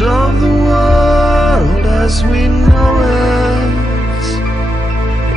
end of the world as we know it.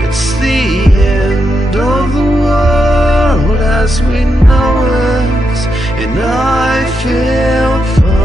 It's the end of the world as we know it. And I feel fine.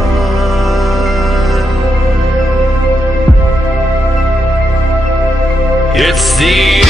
It's the